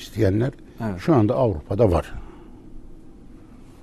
isteyenler Evet. şu anda Avrupa'da var.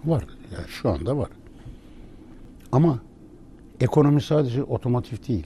Var. Yani şu anda var. Ama ekonomi sadece otomotiv değil.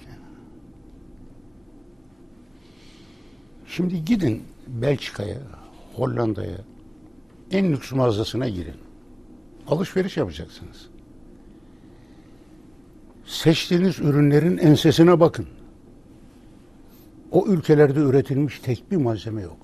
Şimdi gidin Belçika'ya, Hollanda'ya, en lüks mağazasına girin. Alışveriş yapacaksınız. Seçtiğiniz ürünlerin ensesine bakın. O ülkelerde üretilmiş tek bir malzeme yok.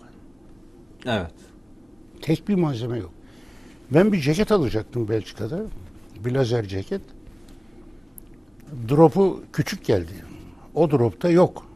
Evet. Tek bir malzeme yok. Ben bir ceket alacaktım Belçika'da. Bir lazer ceket. Drop'u küçük geldi. O drop'ta yok.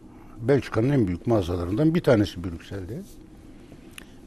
Belçika'nın en büyük mağazalarından bir tanesi Brüksel'de.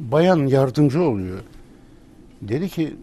Bayan yardımcı oluyor. Dedi ki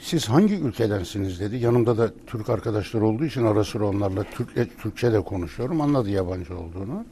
siz hangi ülkedensiniz dedi. Yanımda da Türk arkadaşlar olduğu için ara sıra onlarla Türkçe, Türkçe de konuşuyorum. Anladı yabancı olduğunu.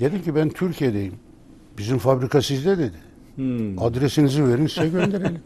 Dedim ki ben Türkiye'deyim. Bizim fabrika sizde dedi. Hmm. Adresinizi verin size gönderelim.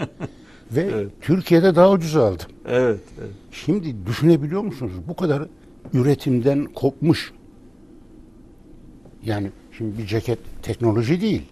Ve Evet. Türkiye'de daha ucuza aldım. Evet. evet. Şimdi düşünebiliyor musunuz? Bu kadar üretimden kopmuş. Yani şimdi bir ceket teknoloji değil.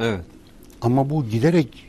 Evet. Ama bu giderek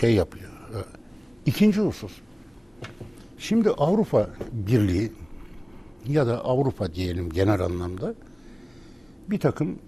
şey yapıyor. İkinci husus. Şimdi Avrupa Birliği ya da Avrupa diyelim genel anlamda bir takım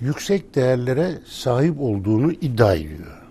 yüksek değerlere sahip olduğunu iddia ediyor.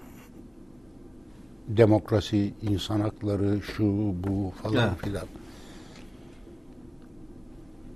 Demokrasi, insan hakları, şu bu falan Evet. filan.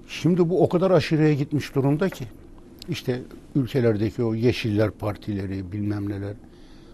Şimdi bu o kadar aşırıya gitmiş durumda ki işte ülkelerdeki o yeşiller partileri bilmem neler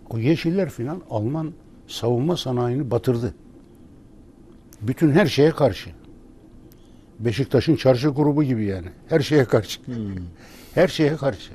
o yeşiller filan Alman savunma sanayini batırdı. Bütün her şeye karşı. Beşiktaş'ın çarşı grubu gibi yani. Her şeye karşı. Her şeye karşı.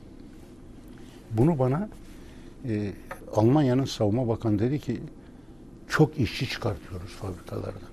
Bunu bana e, Almanya'nın savunma bakanı dedi ki çok işçi çıkartıyoruz fabrikalardan.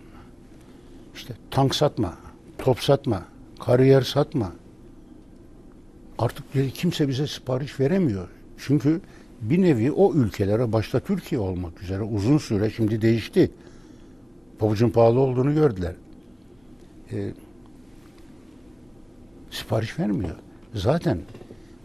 İşte tank satma, top satma, kariyer satma. Artık dedi, kimse bize sipariş veremiyor. Çünkü bir nevi o ülkelere başta Türkiye olmak üzere uzun süre şimdi değişti. Pabucun pahalı olduğunu gördüler. Ee, sipariş vermiyor. Zaten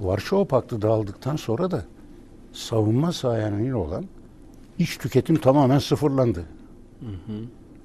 Varşova Paktı dağıldıktan sonra da savunma sahayinin olan iç tüketim tamamen sıfırlandı.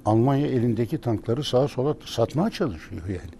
Almanya elindeki tankları sağa sola satmaya çalışıyor yani.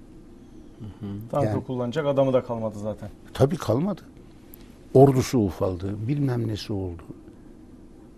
Tankı Yani- kullanacak adamı da kalmadı zaten. Tabii kalmadı. Ordusu ufaldı, bilmem nesi oldu.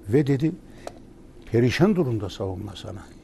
Ve dedi, perişan durumda savunma sanayi.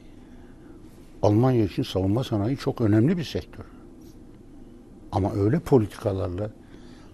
Almanya için savunma sanayi çok önemli bir sektör. Ama öyle politikalarla,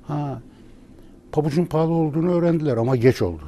ha, pabucun pahalı olduğunu öğrendiler ama geç oldu.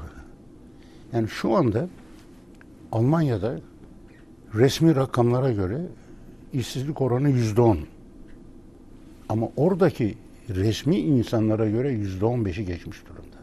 Yani şu anda Almanya'da resmi rakamlara göre işsizlik oranı yüzde on. Ama oradaki resmi insanlara göre yüzde on beşi geçmiş durumda.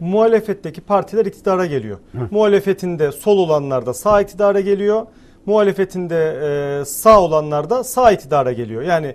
Muhalefetteki partiler iktidara geliyor. Hı. Muhalefetinde sol olanlar da sağ iktidara geliyor. Muhalefetinde e, sağ olanlar da sağ iktidara geliyor. Yani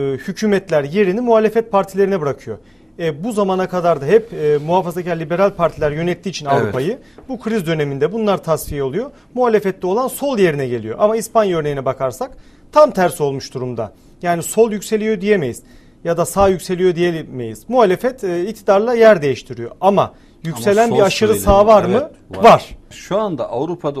hükümetler yerini muhalefet partilerine bırakıyor. E, bu zamana kadar da hep e, muhafazakar liberal partiler yönettiği için Evet. Avrupa'yı bu kriz döneminde bunlar tasfiye oluyor. Muhalefette olan sol yerine geliyor. Ama İspanya örneğine bakarsak tam tersi olmuş durumda. Yani sol yükseliyor diyemeyiz ya da sağ yükseliyor diyemeyiz. Muhalefet e, iktidarla yer değiştiriyor. Ama yükselen Ama bir aşırı söylemi, sağ var mı? evet, var. Şu anda Avrupa'da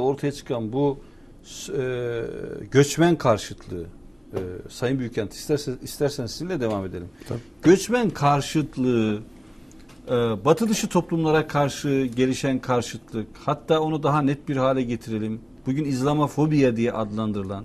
ortaya çıkan bu e, göçmen karşıtlığı e, Sayın Büyükent istersen, isterseniz sizinle devam edelim. Tabii. Göçmen karşıtlığı e, batı dışı toplumlara karşı gelişen karşıtlık hatta onu daha net bir hale getirelim. Bugün İslamofobiya diye adlandırılan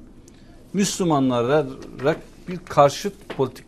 Müslümanlara bir karşıt politik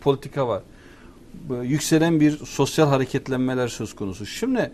politika var. Yükselen bir sosyal hareketlenmeler söz konusu. Şimdi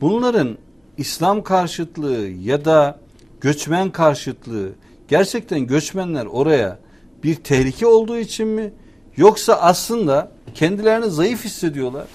bunların İslam karşıtlığı ya da göçmen karşıtlığı gerçekten göçmenler oraya bir tehlike olduğu için mi yoksa aslında kendilerini zayıf hissediyorlar.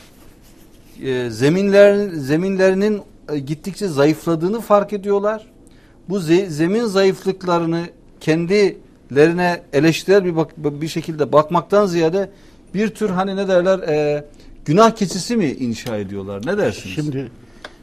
E, zeminler zeminlerinin e, gittikçe zayıfladığını fark ediyorlar. Bu ze- zemin zayıflıklarını kendilerine eleştirel bir bak- bir şekilde bakmaktan ziyade bir tür hani ne derler e, günah keçisi mi inşa ediyorlar? Ne dersiniz? Şimdi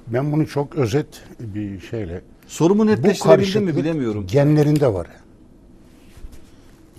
ben bunu çok özet bir şeyle Sorumu netleştirebildim mi bilemiyorum. genlerinde var.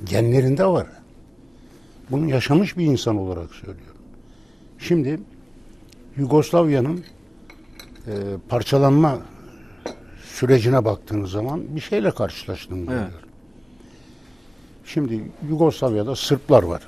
Genlerinde var. Bunu yaşamış bir insan olarak söylüyorum. Şimdi Yugoslavya'nın e, parçalanma sürecine baktığınız zaman bir şeyle karşılaştığını görüyorum. Şimdi Yugoslavya'da Sırplar var.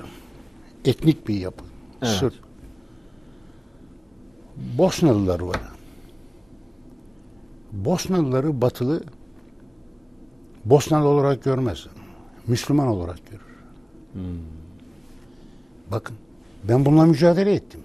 Etnik bir yapı. Evet. Sırp. Bosnalılar var. Bosnalıları batılı Bosnalı olarak görmez. Müslüman olarak görür. Bakın ben bununla mücadele ettim.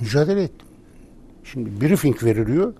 Mücadele ettim. Şimdi briefing veriliyor.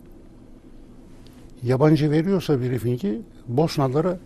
Yabancı veriyorsa briefingi Bosnalılara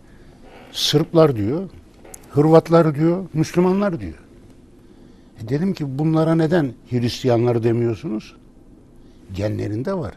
Sırplar diyor, Hırvatlar diyor, Müslümanlar diyor. E dedim ki bunlara neden Hristiyanlar demiyorsunuz? Genlerinde var.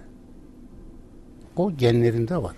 O genlerinde var.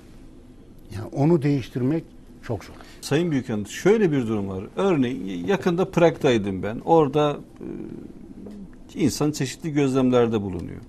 Yani onu değiştirmek çok zor. Sayın Büyükanıt şöyle bir durum var. Örneğin yakında Prag'daydım ben. Orada e, insan çeşitli gözlemlerde bulunuyor.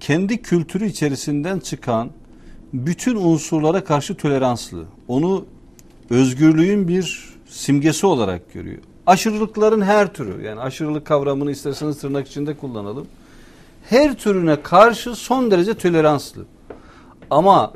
Kendi kültürü içerisinden çıkan bütün unsurlara karşı toleranslı. Onu özgürlüğün bir simgesi olarak görüyor. Aşırılıkların her türü yani aşırılık kavramını isterseniz tırnak içinde kullanalım. Her türüne karşı son derece toleranslı. Ama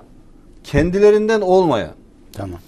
kendilerinden olmayan Tamam.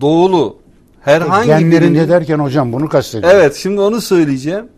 Doğulu herhangi Genlerinde birinin derken hocam bunu kastediyorum. Evet şimdi onu söyleyeceğim.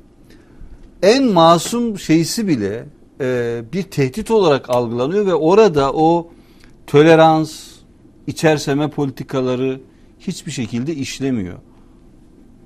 En masum şeysi bile e, bir tehdit olarak algılanıyor ve orada o tolerans, içerseme politikaları hiçbir şekilde işlemiyor.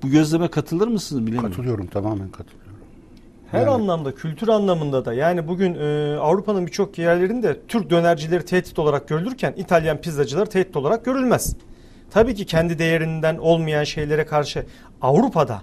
Bu gözleme katılır mısınız bilemiyorum. Katılıyorum tamamen katılıyorum. Her Yani- anlamda, kültür anlamında da yani bugün e, Avrupa'nın birçok yerlerinde Türk dönercileri tehdit olarak görülürken İtalyan pizzacılar tehdit olarak görülmez. Tabii ki kendi değerinden olmayan şeylere karşı Avrupa'da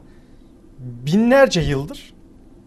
binlerce yıldır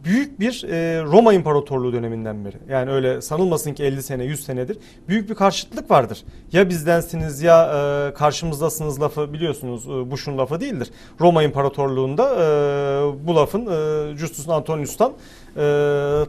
büyük bir e, Roma İmparatorluğu döneminden beri. Yani öyle sanılmasın ki 50 sene 100 senedir büyük bir karşıtlık vardır. Ya bizdensiniz ya e, karşımızdasınız lafı biliyorsunuz e, Bush'un lafı değildir. Roma İmparatorluğu'nda e, bu lafın e, Justus Antonius'tan e,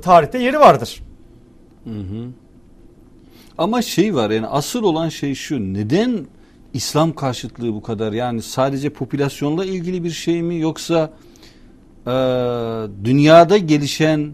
tarihte yeri vardır. Hı hı. Ama şey var yani asıl olan şey şu. Neden İslam karşıtlığı bu kadar? Yani sadece popülasyonla ilgili bir şey mi yoksa e, dünyada gelişen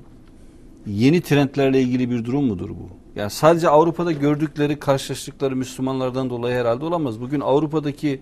yeni trendlerle ilgili bir durum mudur bu? Yani sadece Avrupa'da gördükleri, karşılaştıkları Müslümanlardan dolayı herhalde olamaz. Bugün Avrupa'daki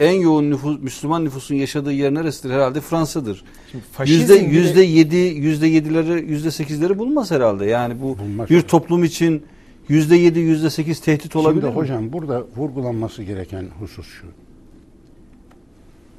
en yoğun nüfus, Müslüman nüfusun yaşadığı yer neresidir? Herhalde Fransa'dır. Yüzde yüzde yedi, yüzde yedileri, yüzde sekizleri bulmaz herhalde. Yani bu bir toplum için yüzde yedi, yüzde sekiz tehdit olabilir Şimdi mi? hocam burada vurgulanması gereken husus şu.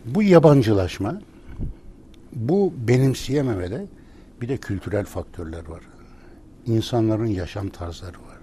Bu yabancılaşma, bu benimseyememede bir de kültürel faktörler var. İnsanların yaşam tarzları var.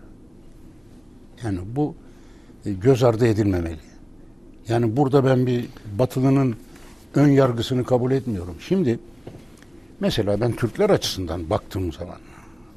Yani bu e, göz ardı edilmemeli. Yani burada ben bir batılının ön yargısını kabul etmiyorum. Şimdi mesela ben Türkler açısından baktığım zaman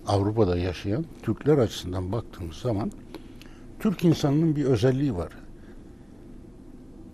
Avrupa'da yaşayan Türkler açısından baktığımız zaman Türk insanının bir özelliği var.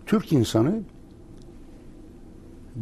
Türk insanı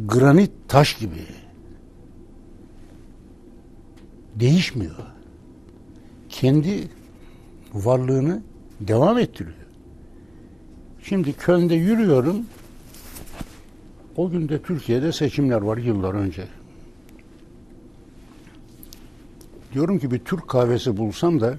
granit taş gibi değişmiyor. Kendi varlığını devam ettiriyor. Şimdi Köln'de yürüyorum. O gün de Türkiye'de seçimler var yıllar önce. Diyorum ki bir Türk kahvesi bulsam da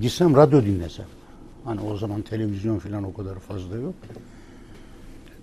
gitsem radyo dinlesem. Hani o zaman televizyon falan o kadar fazla yok.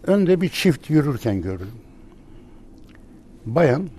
Önde bir çift yürürken gördüm. Bayan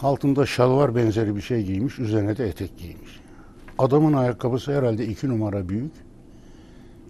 altında şalvar benzeri bir şey giymiş, üzerine de etek giymiş. Adamın ayakkabısı herhalde iki numara büyük.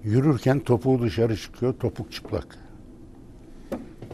Yürürken topuğu dışarı çıkıyor, topuk çıplak.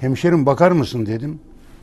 Hemşerim bakar mısın dedim.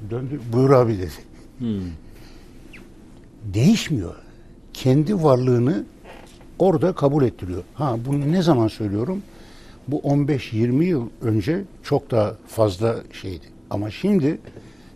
Döndü, buyur abi dedi. Hmm. Değişmiyor. Kendi varlığını orada kabul ettiriyor. Ha bunu ne zaman söylüyorum? Bu 15-20 yıl önce çok daha fazla şeydi. Ama şimdi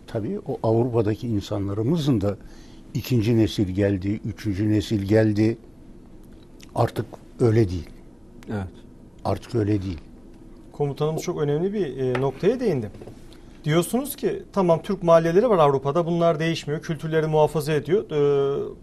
tabii o Avrupa'daki insanlarımızın da ikinci nesil geldi, üçüncü nesil geldi. Artık öyle değil. Evet. Artık öyle değil. Komutanımız çok önemli bir e, noktaya değindi. Diyorsunuz ki tamam Türk mahalleleri var Avrupa'da bunlar değişmiyor. Kültürleri muhafaza ediyor. Ee,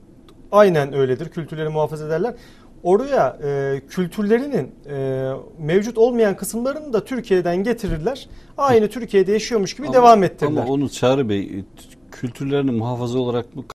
aynen öyledir. Kültürleri muhafaza ederler. Oraya e, kültürlerinin e, mevcut olmayan kısımlarını da Türkiye'den getirirler. Aynı Türkiye'de yaşıyormuş gibi Ama- devam ettirirler. Ama onu Çağrı Bey kültürlerini muhafaza olarak mı